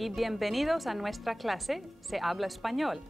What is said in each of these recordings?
Y bienvenidos a nuestra clase Se habla español.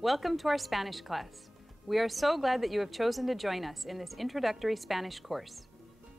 Welcome to our Spanish class. We are so glad that you have chosen to join us in this introductory Spanish course.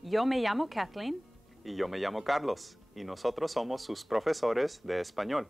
Yo me llamo Kathleen. Y yo me llamo Carlos, y nosotros somos sus profesores de español.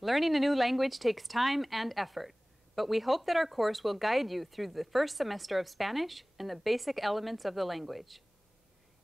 Learning a new language takes time and effort, but we hope that our course will guide you through the first semester of Spanish and the basic elements of the language.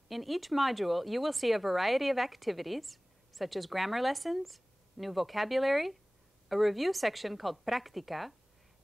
In each module, you will see a variety of activities, such as grammar lessons, new vocabulary, a review section called Práctica,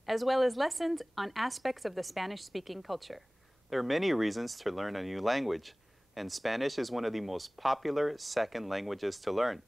as well as lessons on aspects of the Spanish-speaking culture. There are many reasons to learn a new language, and Spanish is one of the most popular second languages to learn.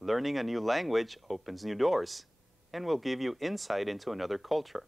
Learning a new language opens new doors and will give you insight into another culture.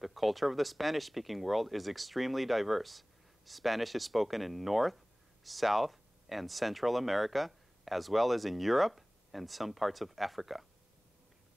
The culture of the Spanish-speaking world is extremely diverse. Spanish is spoken in North, South, and Central America, as well as in Europe and some parts of Africa.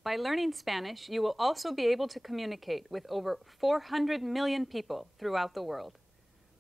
By learning Spanish, you will also be able to communicate with over 400 million people throughout the world.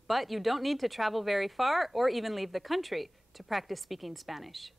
But you don't need to travel very far or even leave the country to practice speaking Spanish.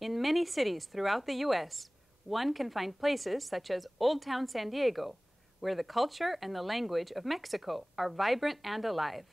In many cities throughout the U.S., one can find places such as Old Town San Diego, where the culture and the language of Mexico are vibrant and alive.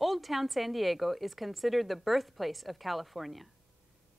Old Town San Diego is considered the birthplace of California.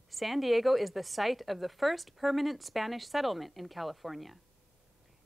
San Diego is the site of the first permanent Spanish settlement in California.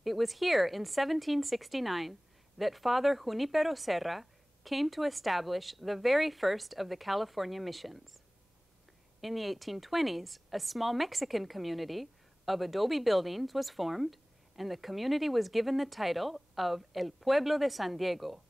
It was here in 1769 that Father Junipero Serra came to establish the very first of the California missions. In the 1820s, a small Mexican community of adobe buildings was formed, and the community was given the title of El Pueblo de San Diego.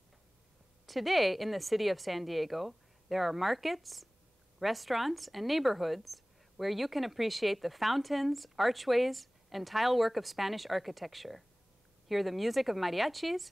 Today, in the city of San Diego, there are markets, restaurants, and neighborhoods where you can appreciate the fountains, archways, and tile work of Spanish architecture, hear the music of mariachis,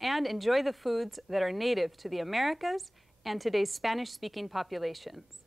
and enjoy the foods that are native to the Americas and today's Spanish-speaking populations.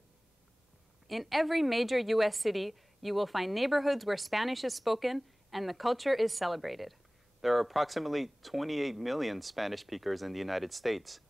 In every major U.S. city, you will find neighborhoods where Spanish is spoken and the culture is celebrated. There are approximately 28 million Spanish speakers in the United States,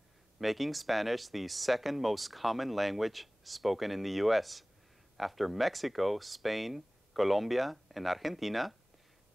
making Spanish the second most common language spoken in the U.S. After Mexico, Spain, Colombia, and Argentina,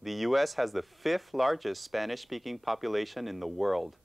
the U.S. has the fifth largest Spanish-speaking population in the world.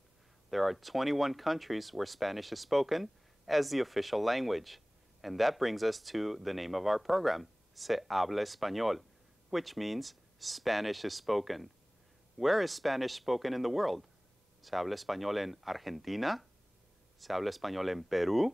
There are 21 countries where Spanish is spoken as the official language. And that brings us to the name of our program, Se habla español, which means Spanish is spoken. Where is Spanish spoken in the world? Se habla español en Argentina, se habla español en Perú,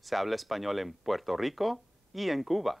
se habla español en Puerto Rico y en Cuba.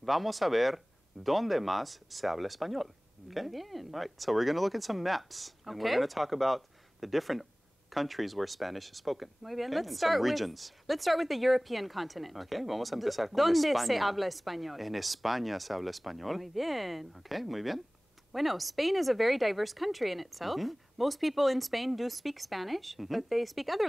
Vamos a ver dónde más se habla español. Okay? Muy bien. All right, so we're going to look at some maps, and we're going to talk about the different countries where Spanish is spoken. Muy bien. okay, Let's and start some with regions. let's start with the European continent. Okay, vamos a empezar con ¿Dónde España. se habla español? En España se habla español. Muy bien. Okay, muy bien. Bueno, Spain is a very diverse country in itself. Mm-hmm. Most people in Spain do speak Spanish, but they speak other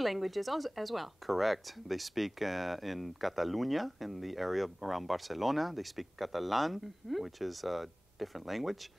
languages als- as well. Correct. They speak uh, in Catalunya, in the area around Barcelona. They speak Catalan, Mm-hmm. which is a different language.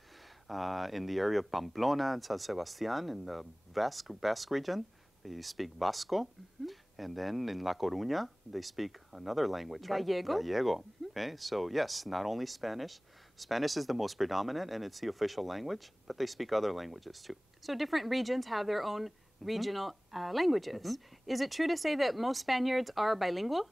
Uh, in the area of Pamplona and San Sebastián, in the Basque, Basque region, they speak Vasco. Mm-hmm. And then in La Coruña, they speak another language, right? Gallego. Gallego. Okay, so yes, not only Spanish. Spanish is the most predominant and it's the official language, but they speak other languages too. So different regions have their own Mm-hmm. regional uh, languages. Is it true to say that most Spaniards are bilingual?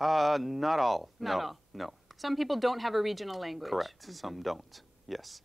Uh, not all. Not no, all. No. Some people don't have a regional language. Correct. Some don't. Yes.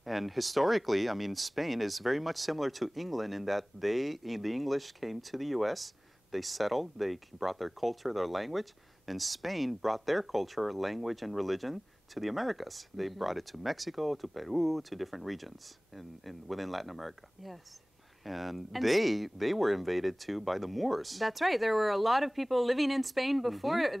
And historically, I mean, Spain is very much similar to England in that they, the English came to the U.S., they settled, they brought their culture, their language, and Spain brought their culture, language, and religion to the Americas. They brought it to Mexico, to Peru, to different regions in, in, within Latin America. Yes. And, And they, they were invaded too by the Moors. That's right. There were a lot of people living in Spain before Mm-hmm.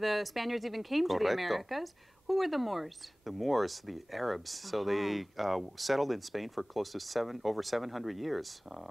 the Spaniards even came to the Americas. Who were the Moors? the Moors, the Arabs. So they uh, settled in Spain for close to seven, over 700 years, uh,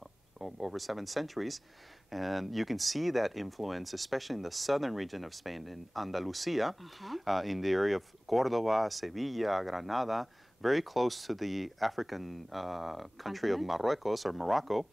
over seven centuries. And you can see that influence, especially in the southern region of Spain, in Andalusia, uh, in the area of Cordoba, Sevilla, Granada, very close to the African uh, country of Marruecos or Morocco.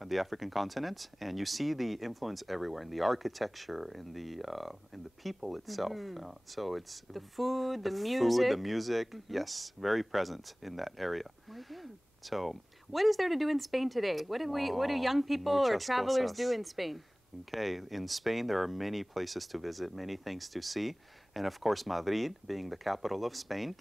uh, the African continent, and you see the influence everywhere in the architecture, in the uh, in the people itself. Uh, so it's The food, the, the music. food, the music. Yes, very present in that area. Muy bien. So What is there to do in Spain today? What do we? What do young people or travelers cosas. do in Spain? Okay, in Spain there are many places to visit, many things to see. And of course, Madrid, being the capital of Spain,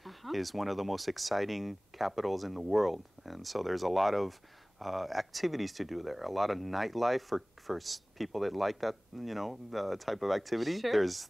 Uh-huh. is one of the most exciting capitals in the world. And so there's a lot of uh, activities to do there, a lot of nightlife for, for people that like that, you know, the type of activity. Sure. There's uh,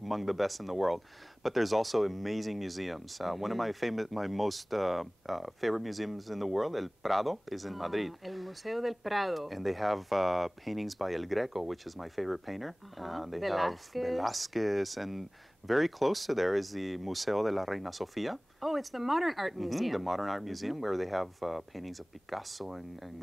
among the best in the world. But there's also amazing museums. Uh, One of Mm-hmm. my famous, my most uh, uh, favorite museums in the world, El Prado, is in Madrid. Ah, el Museo del Prado. And they have uh, paintings by El Greco, which is my favorite painter. Uh-huh. Uh, they Velázquez. have Velázquez, and very close to there is the Museo de la Reina Sofía, oh, it's the Modern Art mhm, Museum. the Modern Art Museum, where they have uh, paintings of Picasso and, and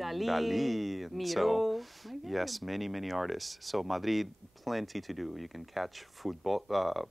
Dalí, and so Miró. Muy yes, many many artists. So Madrid, plenty to do. You can catch football, uh,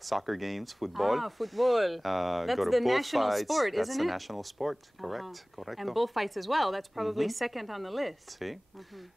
soccer games, football. Ah, football. uh, That's the national bullfights. sport, That's isn't it? the national sport. Correct. Uh-huh. Correcto. And bullfights as well. That's probably second on the list. Sí.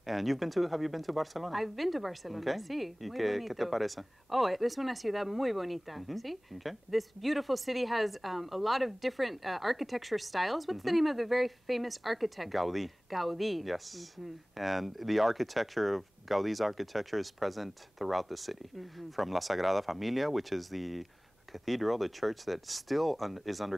And you've been to? Have you been to Barcelona? I've been to Barcelona, Okay. sí. ¿Y muy qué, qué te bonito. parece? Oh, es una ciudad muy bonita, ¿sí? Okay. This beautiful city has um, a lot of different uh, architecture styles. What's Mm-hmm. the name of the very famous architect? Gaudí. Gaudí. Yes. Mm-hmm. And the architecture of Gaudí's architecture is present throughout the city, Mm-hmm. from La Sagrada Familia, which is the cathedral, the church that still un- is under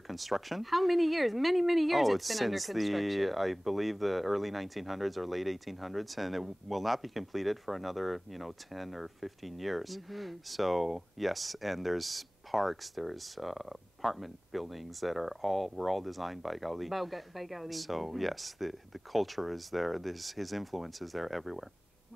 construction. How many years? Many, many years oh, it's it's been under since construction. the I believe the early 1900s or late 1800s, and it will not be completed for another you know 10 or 15 years. Mm-hmm. So yes, and there's parks, there's uh, apartment buildings that are all were all designed by Gaudí. By by Gaudí. So yes, the, the culture is there. This, his influence is there everywhere.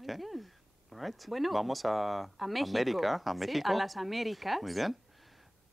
Muy Okay. bien. All right. Bueno, Vamos a, A México. América. A ¿sí? México. A las Américas. Muy bien.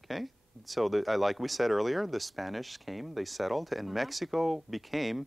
Okay. So the, uh, like we said earlier, the Spanish came, they settled, and Mexico became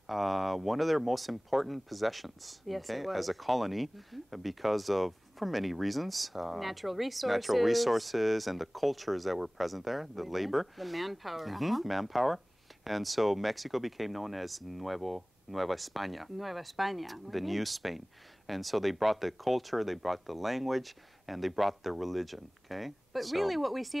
uh, one of their most important possessions. Yes, okay, As a colony, uh, because of for many reasons. Uh, Natural resources. Natural resources and the cultures that were present there, the Muy bien. labor. The manpower. Mhm, ajá. manpower. And so Mexico became known as Nuevo, Nueva España, Nueva España. Muy the bien. new Spain. And so they brought the culture, they brought the language, and they brought the religion. Okay. But So- really, what we see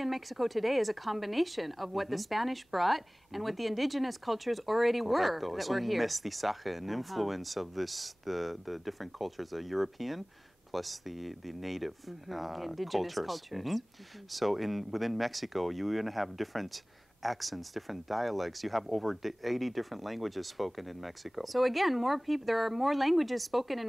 in Mexico today is a combination of what Mm-hmm. the Spanish brought and what the indigenous cultures already were that Es were here. mestizaje, an influence of this, the, the different cultures, the European plus the, the native the uh, indigenous cultures. cultures. Mhm. So in, within Mexico, you even have different accents, different dialects. You have over 80 different languages spoken in Mexico. So again, more people. There are more languages spoken in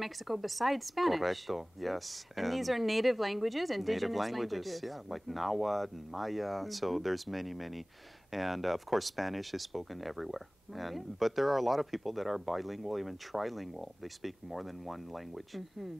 Mexico besides Spanish. Correcto, yes. And, these are native languages, indigenous native languages, yeah, like Nahuatl and Maya. So there's many, many, and uh, of course Spanish is spoken everywhere. And but there are a lot of people that are bilingual, even trilingual. They speak more than one language.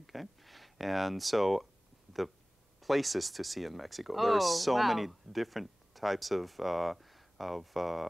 Okay, and so the places to see in Mexico. Oh, there are so many different types of. Uh, of uh,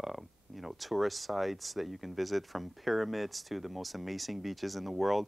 you know tourist sites that you can visit, from pyramids to the most amazing beaches in the world.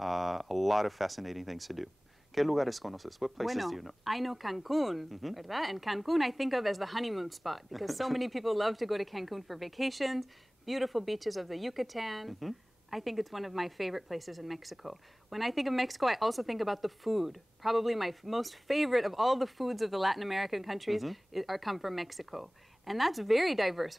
Uh, a lot of fascinating things to do. ¿Qué lugares conoces? What places bueno, do you know? I know Cancun, Mm-hmm. ¿verdad? And Cancun I think of as the honeymoon spot because so many people love to go to Cancun for vacations, beautiful beaches of the Yucatan. Mm-hmm. I think it's one of my favorite places in Mexico. When I think of Mexico, I also think about the food. Probably my f- most favorite of all the foods of the Latin American countries Mm-hmm. i- are come from Mexico. And that's very diverse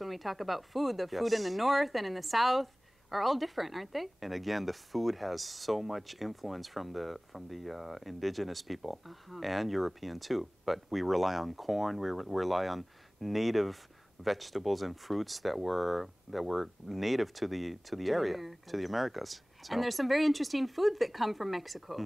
when we talk about food. The food in the north and in the south are all different, aren't they? And again, the food has so much influence from the from the uh, indigenous people Uh-huh. and European too. But we rely on corn. We re- rely on native vegetables and fruits that were that were native to the to the the area to the Americas. So- And there's some very interesting foods that come from Mexico.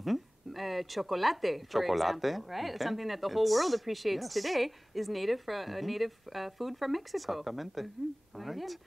Uh, chocolate, for. Chocolate, example, right? okay. Something that the whole world appreciates yes. Today is native, fr- uh, native uh, food from Mexico. Exactamente. All Muy right. bien.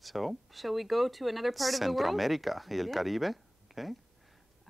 So Shall we go to another part of the world? Centroamérica y el Bien. Caribe. Okay.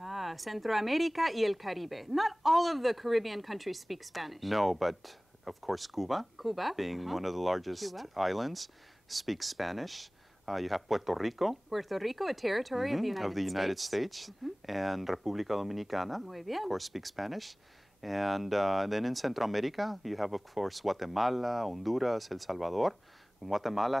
Ah, Centroamérica y el Caribe. Not all of the Caribbean countries speak Spanish. No, but of course Cuba, Cuba, being uh-huh. one of the largest Cuba. islands, speaks Spanish. Uh, you have Puerto Rico, Puerto Rico, a territory of the United of the United States. States, and República Dominicana, Muy bien. of course, speaks Spanish. And uh, then in Central America, you have, of course, Guatemala, Honduras, El Salvador. And Guatemala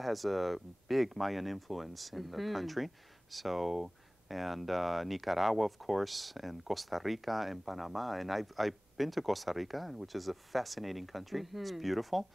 has a big Mayan influence in Mm-hmm. the country. So, and uh, Nicaragua, of course, and Costa Rica and Panama. And I've, I've been to Costa Rica, which is a fascinating country. It's beautiful.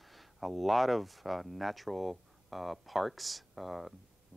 A lot of uh, natural parks, uh,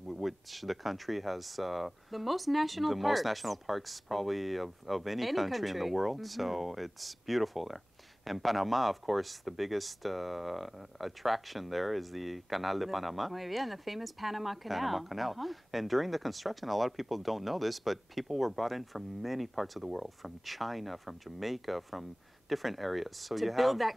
which the country has uh, The most national the parks. most national parks probably of, of any, Any country, in the country. world. So it's beautiful there. And Panama, of course, the biggest uh, attraction there is the Canal de The- Panama. Muy bien, the famous Panama Canal. Panama Canal. Uh-huh. And during the construction, a lot of people don't know this, but people were brought in from many parts of the world, from China, from Jamaica, from different areas. So To you build have that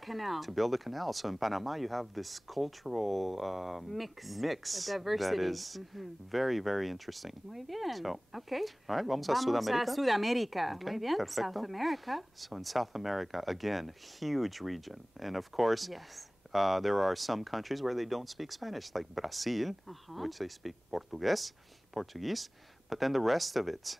canal. to build a canal. So in Panama, you have this cultural um, Mix, mix diversity. that is very, very interesting. Muy bien. So, okay. All right, vamos a Vamos Sudamérica. a Sudamérica. Okay, Muy bien. perfecto. South America. So in South America, again, huge region. And of course, Yes. uh, there are some countries where they don't speak Spanish, like Brazil, Uh-huh. which they speak Portuguese, Portuguese. But then the rest of it,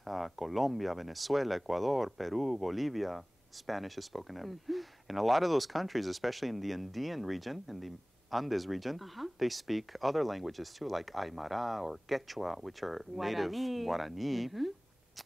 uh, Colombia, Venezuela, Ecuador, Peru, Bolivia, Spanish is spoken there. Mm-hmm. In a lot of those countries, especially in the Andean region, in the Andes region, Uh-huh. they speak other languages too, like Aymara or Quechua, which are Guarani. native Guarani.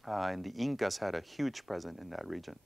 Uh, and the Incas had a huge presence in that region.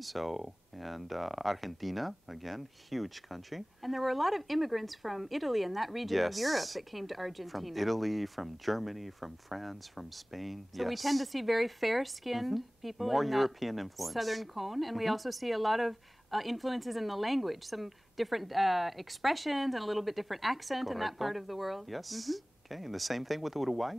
So, and uh, Argentina, again, huge country. And there were a lot of immigrants from Italy and that region of Europe that came to Argentina. From Italy, from Germany, from France, from Spain. So we tend to see very fair-skinned people More in European influence. Mm-hmm. southern cone, and we also see a lot of uh, influences in the language, some different uh, expressions and a little bit different accent in that part of the world. Yes. Mm-hmm. Okay, and the same thing with Uruguay.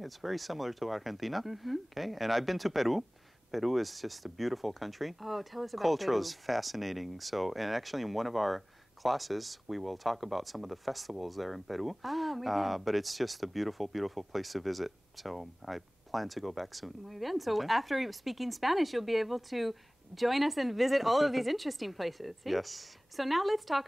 It's very similar to Argentina. Okay, and I've been to Peru. Peru is just a beautiful country. Oh, tell us about Culture Peru. is fascinating. So, and actually, in one of our classes, we will talk about some of the festivals there in Peru. Ah, muy Uh, but it's just a beautiful, beautiful place to visit. So I plan to go back soon. Muy bien. So Okay. after speaking Spanish, you'll be able to join us and visit all of these interesting places. see? Yes. So now let's talk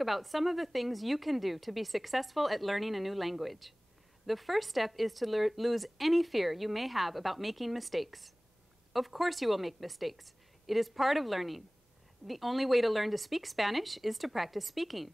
about some of the things you can do to be successful at learning a new language. The first step is to lose any fear you may have about making mistakes. Of course, you will make mistakes. It is part of learning. The only way to learn to speak Spanish is to practice speaking.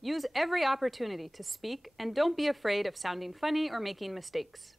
Use every opportunity to speak and don't be afraid of sounding funny or making mistakes.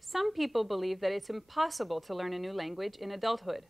Some people believe that it's impossible to learn a new language in adulthood.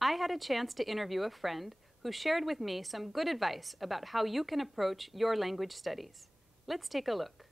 I had a chance to interview a friend who shared with me some good advice about how you can approach your language studies. Let's take a look.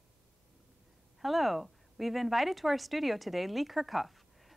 Hello, we've invited to our studio today Lee Kirchhoff.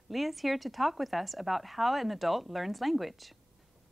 Lee is here to talk with us about how an adult learns language.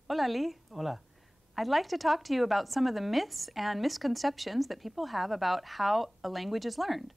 Hola, Lee. Hola. I'd like to talk to you about some of the myths and misconceptions that people have about how a language is learned.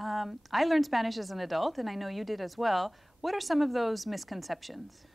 Um, I learned Spanish as an adult, and I know you did as well. What are some of those misconceptions?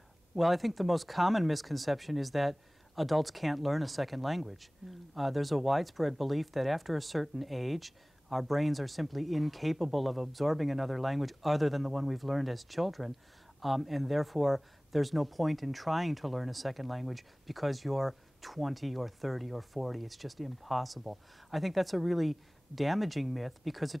Well, I think the most common misconception is that adults can't learn a second language. Uh, there's a widespread belief that after a certain age, our brains are simply incapable of absorbing another language other than the one we've learned as children, um, and therefore there's no point in trying to learn a second language because you're 20 or 30 or 40. It's just impossible. I think that's a really damaging myth because it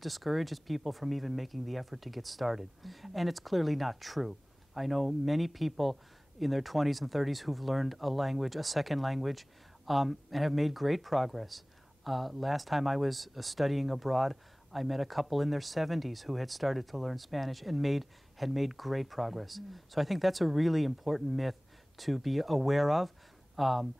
discourages people from even making the effort to get started. And it's clearly not true. I know many people in their 20s and 30s who've learned a language, a second language, um, and have made great progress. Uh, last time I was uh, studying abroad, I met a couple in their 70s who had started to learn Spanish and made, had made great progress. So I think that's a really important myth to be aware of. Um,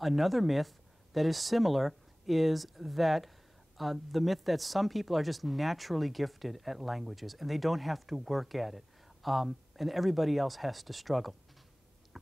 another myth that is similar is that uh, the myth that some people are just naturally gifted at languages and they don't have to work at it, um, and everybody else has to struggle.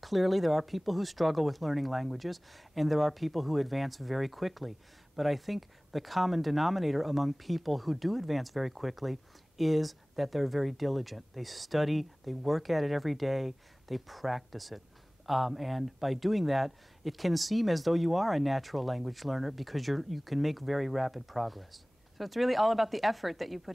Clearly, there are people who struggle with learning languages, and there are people who advance very quickly. But I think the common denominator among people who do advance very quickly is that they're very diligent. They study, they work at it every day, they practice it. Um, and by doing that, it can seem as though you are a natural language learner because you're, you can make very rapid progress. So it's really all about the effort that you put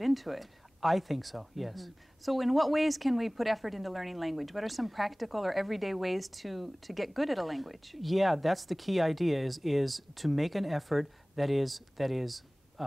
into it. I think so, yes. So, in what ways can we put effort into learning language? What are some practical or everyday ways to, to get good at a language? Yeah, that's the key idea is, is to make an effort that is, that is uh,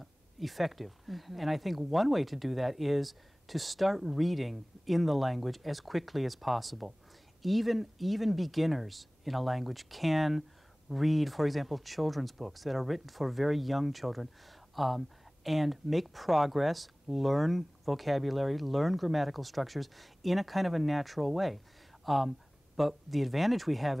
uh, effective. And I think one way to do that is to start reading in the language as quickly as possible. Even, even beginners in a language can read, for example, children's books that are written for very young children um, and make progress, learn vocabulary, learn grammatical structures in a kind of a natural way. Um, but the advantage we have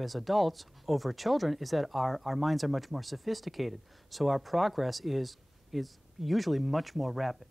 as adults over children is that our, our minds are much more sophisticated. So our progress is, is usually much more rapid.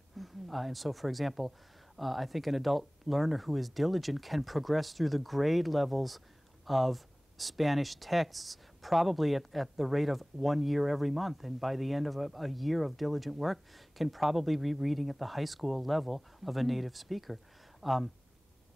Uh, and so, for example, uh, I think an adult learner who is diligent can progress through the grade levels of Spanish texts probably at, at the rate of one year every month. And by the end of a, a year of diligent work, can probably be reading at the high school level of a native speaker. Um,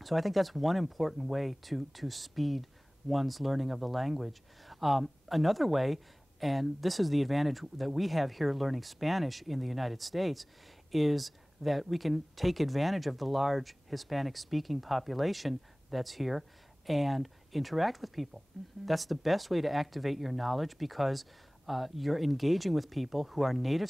so I think that's one important way to, to speed one's learning of the language. Um, another way, and this is the advantage that we have here learning Spanish in the United States, is that we can take advantage of the large Hispanic speaking population that's here and interact with people. That's the best way to activate your knowledge because uh, you're engaging with people who are native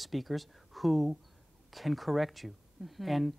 speakers who can correct you. And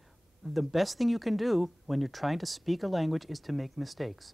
the best thing you can do when you're trying to speak a language is to make mistakes.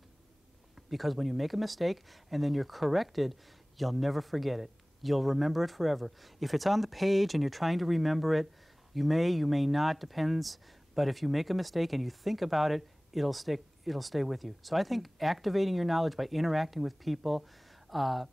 Because when you make a mistake and then you're corrected, you'll never forget it. You'll remember it forever. If it's on the page and you're trying to remember it, you may, you may not, depends. But if you make a mistake and you think about it, it'll stick. It'll stay with you. So I think activating your knowledge by interacting with people, uh,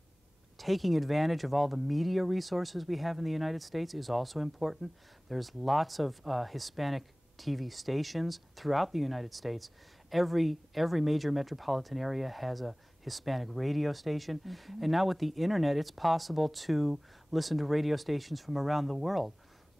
taking advantage of all the media resources we have in the United States is also important. There's lots of uh, Hispanic TV stations throughout the United States. Every, every major metropolitan area has a Hispanic radio station. And now with the internet, it's possible to listen to radio stations from around the world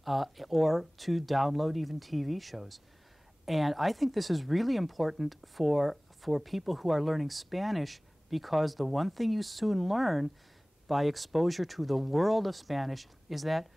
uh, or to download even TV shows. And I think this is really important for, for people who are learning Spanish because the one thing you soon learn by exposure to the world of Spanish is that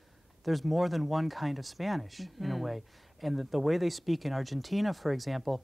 there's more than one kind of Spanish in a way. And that the way they speak in Argentina, for example,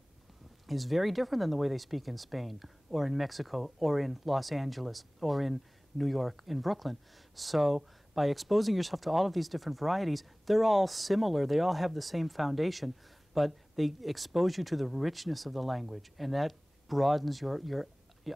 is very different than the way they speak in Spain or in Mexico or in Los Angeles or in New York, in Brooklyn. So by exposing yourself to all of these different varieties, they're all similar, they all have the same foundation, but they expose you to the richness of the language, and that broadens your, your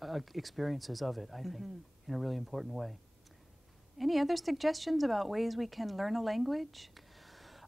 uh, experiences of it, I think, in a really important way. Any other suggestions about ways we can learn a language?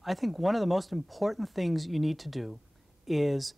I think one of the most important things you need to do is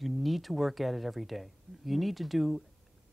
you need to work at it every day. You need to do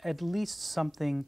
at least something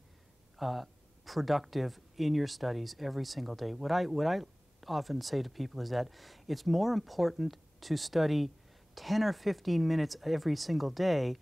uh, productive in your studies every single day. What I, what I often say to people is that it's more important to study 10 or 15 minutes every single day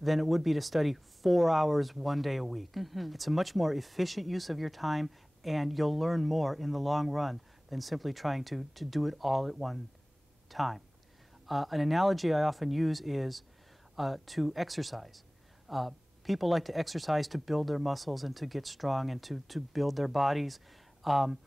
than it would be to study four hours one day a week. It's a much more efficient use of your time, and you'll learn more in the long run than simply trying to, to do it all at one time. Uh, an analogy I often use is uh, to exercise. Uh, people like to exercise to build their muscles and to get strong and to, to build their bodies. Um,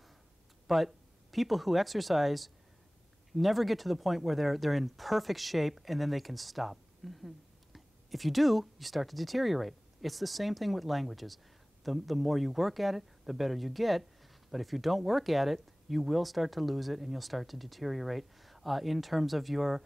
but people who exercise never get to the point where they're, they're in perfect shape and then they can stop. If you do, you start to deteriorate. It's the same thing with languages. The, the more you work at it, the better you get. But if you don't work at it, you will start to lose it and you'll start to deteriorate uh, in terms of your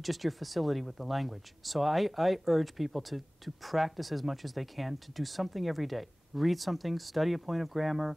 just your facility with the language. So I, I urge people to, to practice as much as they can, to do something every day. Read something, study a point of grammar,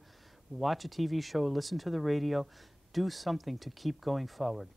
watch a TV show, listen to the radio, do something to keep going forward.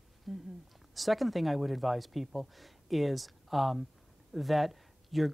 Second thing I would advise people is um, that you're,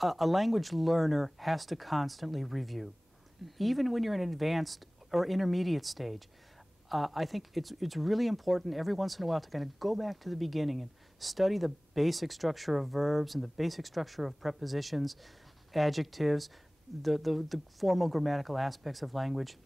a, a language learner has to constantly review. Even when you're an advanced or intermediate stage, uh, I think it's, it's really important every once in a while to kind of go back to the beginning and study the basic structure of verbs and the basic structure of prepositions, adjectives, the, the, the formal grammatical aspects of language,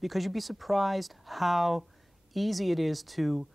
because you'd be surprised how easy it is to,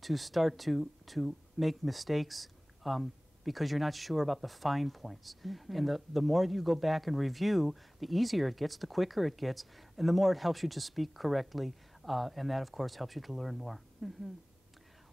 to start to, to make mistakes um, because you're not sure about the fine points. And the, the more you go back and review, the easier it gets, the quicker it gets, and the more it helps you to speak correctly, uh, and that, of course, helps you to learn more.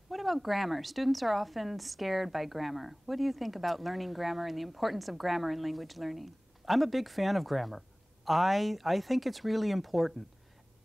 What about grammar? Students are often scared by grammar. What do you think about learning grammar and the importance of grammar in language learning? I'm a big fan of grammar. I, I think it's really important.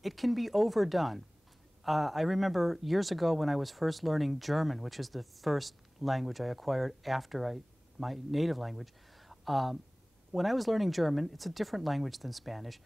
It can be overdone. Uh, I remember years ago when I was first learning German, which is the first language I acquired after I, my native language. Um, when I was learning German, it's a different language than Spanish.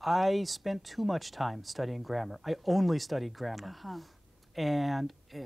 I spent too much time studying grammar. I only studied grammar. Uh-huh. And uh,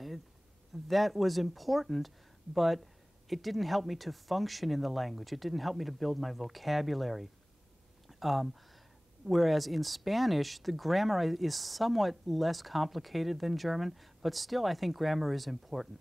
that was important, but it didn't help me to function in the language. It didn't help me to build my vocabulary. Um, whereas in Spanish, the grammar is somewhat less complicated than German, but still I think grammar is important.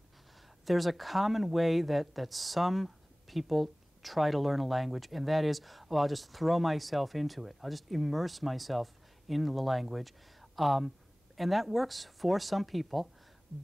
There's a common way that, that some people try to learn a language, and that is, oh, I'll just throw myself into it. I'll just immerse myself in the language. Um, and that works for some people,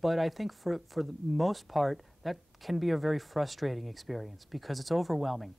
but I think for, for the most part, that can be a very frustrating experience because it's overwhelming.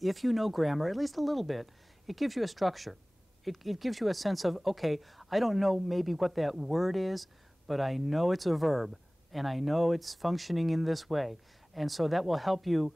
If you know grammar, at least a little bit, it gives you a structure. It, it gives you a sense of, okay, I don't know maybe what that word is, but I know it's a verb, and I know it's functioning in this way. And so that will help you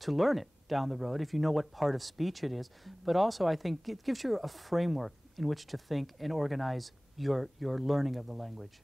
to learn it down the road if you know what part of speech it is. Mm -hmm. But also, I think it gives you a framework in which to think and organize your, your learning of the language.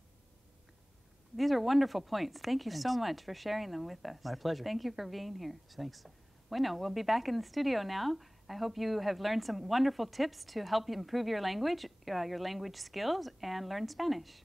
These are wonderful points. Thank you Thanks. so much for sharing them with us. My pleasure. Thank you for being here. Thanks. Bueno, we'll be back in the studio now. I hope you have learned some wonderful tips to help you improve your language, uh, your language skills, and learn Spanish.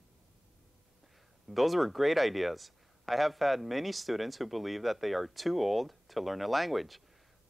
Those were great ideas. I have had many students who believe that they are too old to learn a language,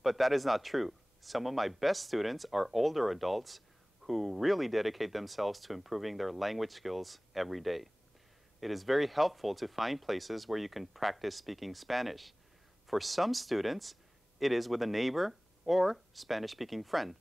but that is not true. Some of my best students are older adults who really dedicate themselves to improving their language skills every day. It is very helpful to find places where you can practice speaking Spanish. For some students, it is with a neighbor or Spanish-speaking friend.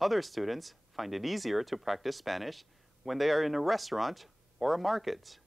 Other students find it easier to practice Spanish when they are in a restaurant or a market.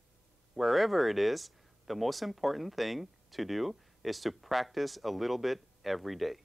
Wherever it is, the most important thing to do is to practice a little bit every day.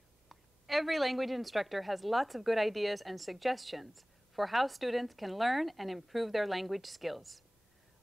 Every language instructor has lots of good ideas and suggestions for how students can learn and improve their language skills.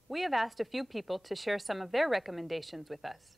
We have asked a few people to share some of their recommendations with us.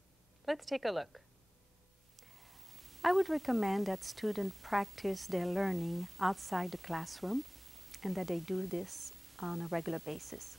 Let's take a look. I would recommend that students practice their learning outside the classroom and that they do this on a regular basis.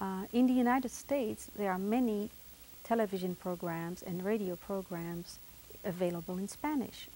Uh, in the United States, there are many television programs and radio programs available in Spanish.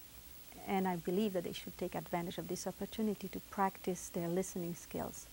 And I believe that they should take advantage of this opportunity to practice their listening skills.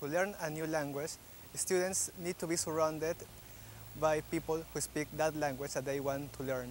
To learn a new language, students need to be surrounded by people who speak that language that they want to learn.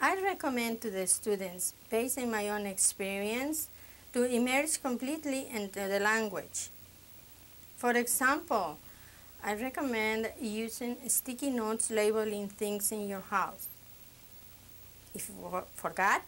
I recommend to the students, based on my own experience, to immerse completely into the language. For example, I recommend using sticky notes labeling things in your house. If you forgot,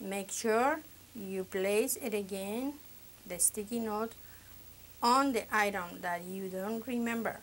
make sure you place it again, the sticky note, on the item that you don't remember.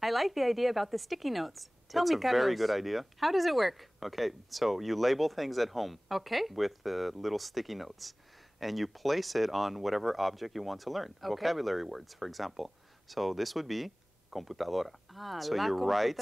I like the idea about the sticky notes. Tell That's me, a Carlos, very good idea. How does it work? Okay, so you label things at home. Okay. With the little sticky notes and you place it on whatever object you want to learn. Okay. Vocabulary words, for example. So this would be computadora. Ah, so you write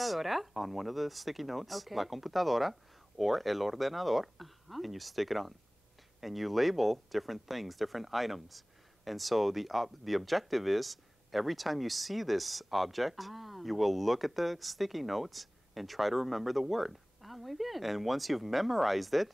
on one of the sticky notes, okay. la computadora or el ordenador, uh -huh. and you stick it on. And you label different things, different items. And so the, the objective is every time you see this object, ah. you will look at the sticky notes and try to remember the word. Ah, muy bien. And once you've memorized it,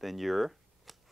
then you're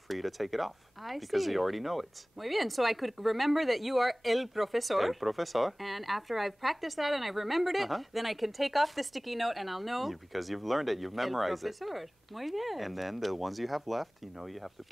free to take it off. I because see. you already know it. Muy bien. So I could remember that you are el profesor. El profesor. And after I've practiced that and I've remembered it, uh -huh. then I can take off the sticky note and I'll know. You, because you've learned it, you've memorized el profesor. it. Muy bien. And then the ones you have left, you know you have to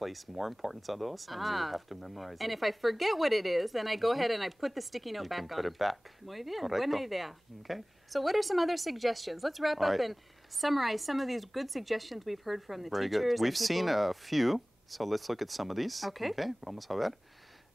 place more importance on those and ah. you have to memorize and it. if I forget what it is, then I go mm -hmm. ahead and I put the sticky note you back can put it back. Muy bien. Correcto. Buena idea. Okay. So what are some other suggestions? Let's wrap All up right. and summarize some of these good suggestions we've heard from the Very teachers. good. We've seen a few. So let's look at some of these. Okay. Okay, vamos a ver.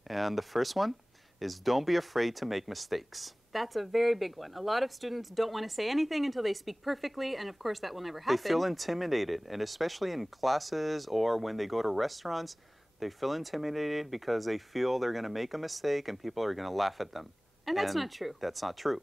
And the first one is don't be afraid to make mistakes. That's a very big one. A lot of students don't want to say anything until they speak perfectly, and of course that will never happen. They feel intimidated, and especially in classes or when they go to restaurants, they feel intimidated because they feel they're going to make a mistake and people are going to laugh at them. And that's and not true. That's not true.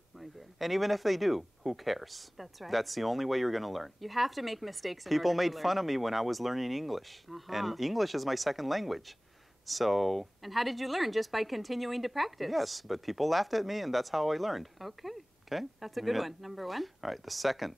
And even if they do, who cares? That's right. That's the only way you're going to learn. You have to make mistakes. People made fun of me when I was learning English, uh -huh. and English is my second language. So. And how did you learn? Just by continuing to practice. Yes, but people laughed at me, and that's how I learned. Okay. Okay. That's a good one. Number one. All right. The second,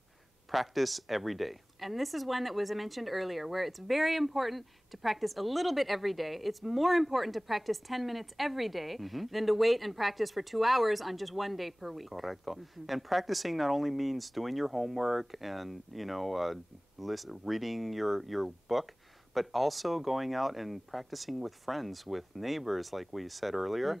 practice every day. And this is one that was mentioned earlier, where it's very important to practice a little bit every day. It's more important to practice 10 minutes every day than to wait and practice for two hours on just one day per week. Correcto. And practicing not only means doing your homework and you know uh, lis- reading your your book, but also going out and practicing with friends, with neighbors, like we said earlier.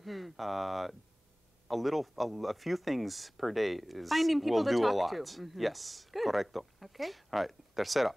Uh, a little, a, a few things per day is Finding people will to do a lot. to. Mhm. Yes, Good. correcto. Okay? All right, tercera.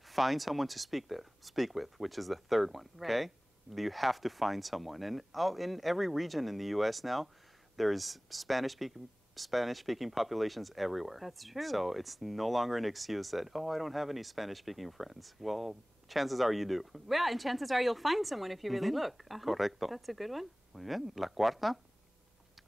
Find someone to speak with, speak with, which is the third one. Right. Okay, you have to find someone, and oh, in every region in the U.S. now, there's Spanish-speaking Spanish-speaking populations everywhere. That's true. So it's no longer an excuse that oh, I don't have any Spanish-speaking friends. Well, chances are you do. Yeah, and chances are you'll find someone if you really look. Uh-huh. Correcto. That's a good one. Muy bien. La cuarta.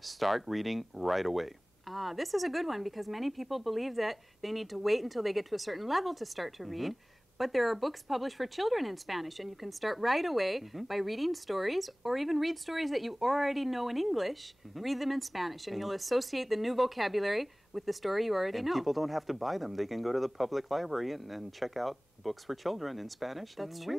Start reading right away. Ah, this is a good one because many people believe that they need to wait until they get to a certain level to start to read. Mm-hmm. But there are books published for children in Spanish, and you can start right away mm-hmm. by reading stories or even read stories that you already know in English, mm-hmm. read them in Spanish, and, you'll associate the new vocabulary with the story you already And know. people don't have to buy them. They can go to the public library and, and check out books for children in Spanish That's and true.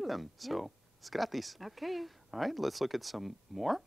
read them. Yeah. So it's gratis. Okay. All right, let's look at some more.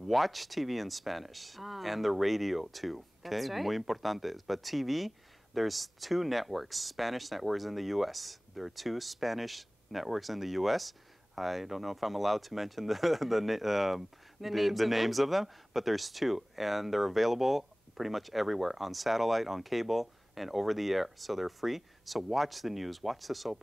Watch TV in Spanish and the radio too. Ah. Okay, right. muy importante. But TV, there's two networks, Spanish networks in the U.S. There are two Spanish networks in the U.S. I don't know if I'm allowed to mention the the, um, The names of them? names of them, but there's two, and they're available pretty much everywhere on satellite, on cable, and over the air. So they're free. So watch the news, watch the soap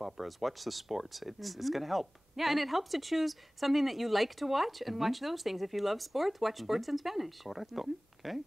operas, watch the sports. It's it's going to help. Mm-hmm. Yeah, and it helps to choose something that you like to watch and watch those things. If you love sports, watch sports in Spanish. Correcto. Okay.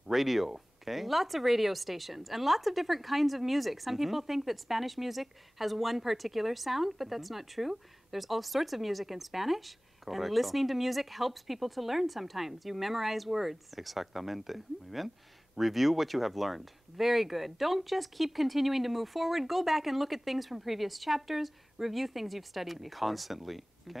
Radio. Okay. Lots of radio stations and lots of different kinds of music. Some Mm-hmm. people think that Spanish music has one particular sound, but that's not true. There's all sorts of music in Spanish. Correcto. And listening to music helps people to learn sometimes. You memorize words. Exactamente. Mm-hmm. Muy bien. Review what you have learned. Very good. Don't just keep continuing to move forward. Go back and look at things from previous chapters. Review things you've studied before. constantly. Okay.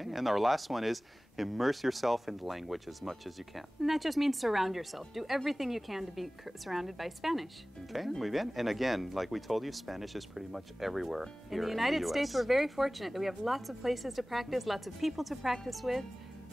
Mm-hmm. And our last one is immerse yourself in language as much as you can. And that just means surround yourself. Do everything you can to be surrounded by Spanish. Okay. Muy bien. And again, like we told you, Spanish is pretty much everywhere. In the United US. States, we're very fortunate that we have lots of places to practice, lots of people to practice with.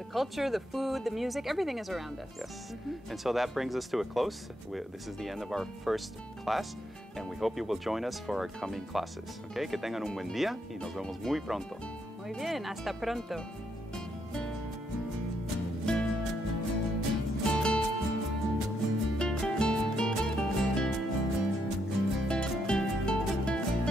The culture, the food, the music, everything is around us. Yes. Mm-hmm. And so that brings us to a close. We, this is the end of our first class, and we hope you will join us for our coming classes. Okay. Que tengan un buen día y nos vemos muy pronto. Muy bien, hasta pronto.